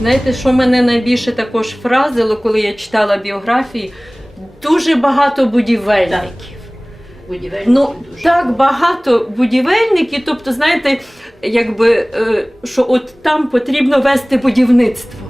Знаєте, що мене найбільше також вразило, коли я читала біографії? Дуже багато будівельників. Будівельників Ну дуже. так багато будівельників, тобто, знаєте, якби е, що от там потрібно вести будівництво.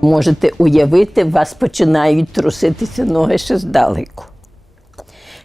Можете уявити, вас починають труситися ноги ще здалеку.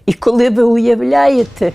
І коли ви уявляєте,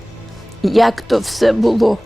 як то все було,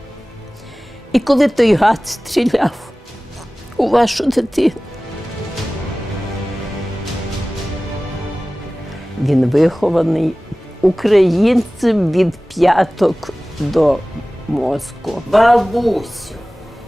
і коли той гад стріляв у вашу дитину, він вихований українцем від п'яток до мозку. Бабусю,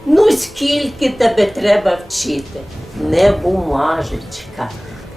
ну скільки тебе треба вчити? Не бумажечка,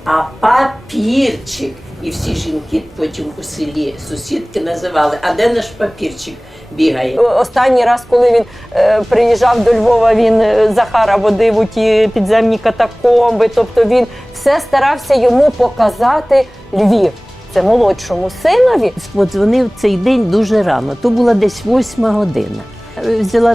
а папірчик. І всі жінки потім у селі сусідки називали, а де наш папірчик бігає? Останній раз, коли він е, приїжджав до Львова, він е, Захара водив у ті підземні катакомби. Тобто він все старався йому показати Львів. Це молодшому синові. Подзвонив цей день дуже рано, то була десь восьма година. Взяла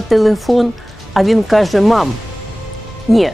телефон, а він каже: Мам, ні,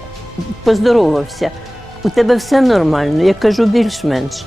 поздоровався. У тебе все нормально. Я кажу, більш-менш.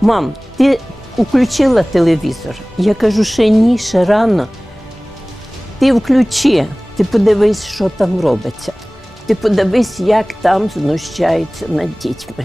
Мам, ти включила телевізор? Я кажу, ще ні, ще рано. Ти включи, ти подивись, що там робиться. Ти подивись, як там знущаються над дітьми.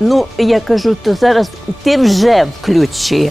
Ну, я кажу, то зараз ти вже включи.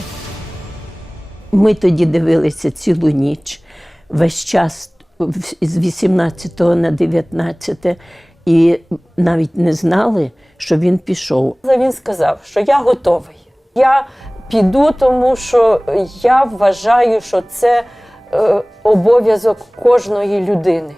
Ми тоді дивилися цілу ніч, весь час з 18 на 19, і навіть не знали, що він пішов. Він сказав, що я готовий. Я піду, тому що я вважаю, що це обов'язок кожної людини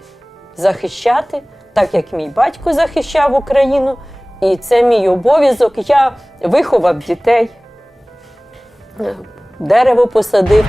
захищати, так як мій батько захищав Україну, і це мій обов'язок. Я виховав дітей, е, дерево посадив.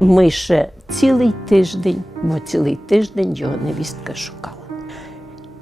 Ми ще цілий тиждень, бо цілий тиждень його невістка шукала.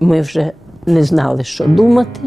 Ми вже не знали, що думати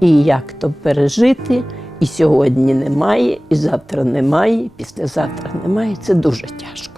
і як то пережити. І сьогодні немає, і завтра немає, і післязавтра немає. Це дуже тяжко.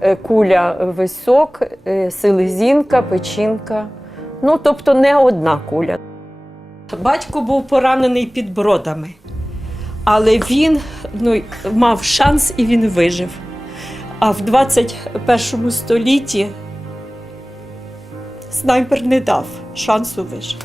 Е, Куля висок, е, селезінка, печінка. Ну, тобто не одна куля. Батько був поранений під бродами, але він ну, мав шанс і він вижив. А в 21 столітті снайпер не дав шансу вижити.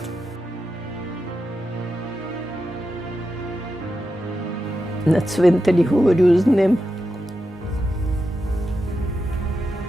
на цвинтарі говорю з ним.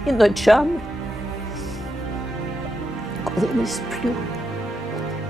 І ночами, коли не сплю.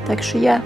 Так що я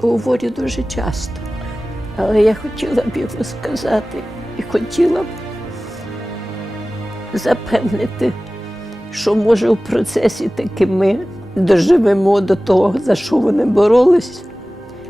говорю дуже часто. Але я хотіла б йому сказати і хотіла б запевнити, що може у процесі таки ми доживемо до того, за що вони боролись,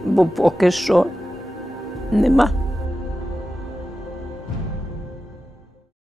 бо поки що нема.